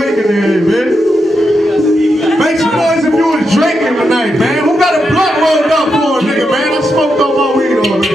faking there, man. Make some noise if you was drinking tonight, man. Who got a blunt rolled up for a nigga, man? I smoked all my weed already.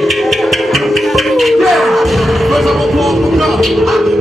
Yeah, let's have applause for God.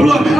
우와.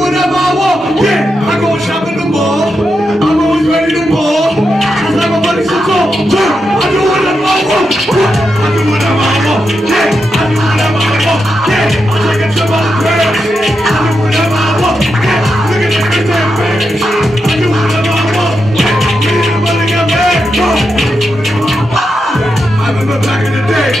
way.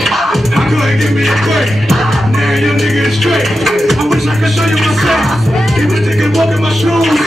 How could give me a break? Now your nigga is straight. I wish I could show you my myself. He was taking thinking walking my shoes.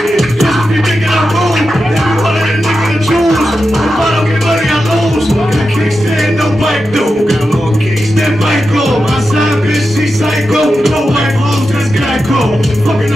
Just be thinking I'm rude. Every one of them niggas to choose. If I don't get money, I lose. Got kickstand, no bike though. Got long kicks, that. My side bitch, she psycho. No white hoes, that's Geico. Fucking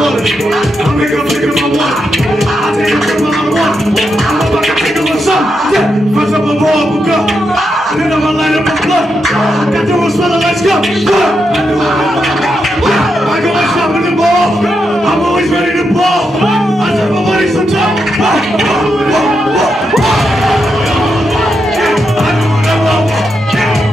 I'm make a I take I want it. I'm about to my son. Up a ball, book. Then I'm gonna light up my blood. Got the rose smell, let's go.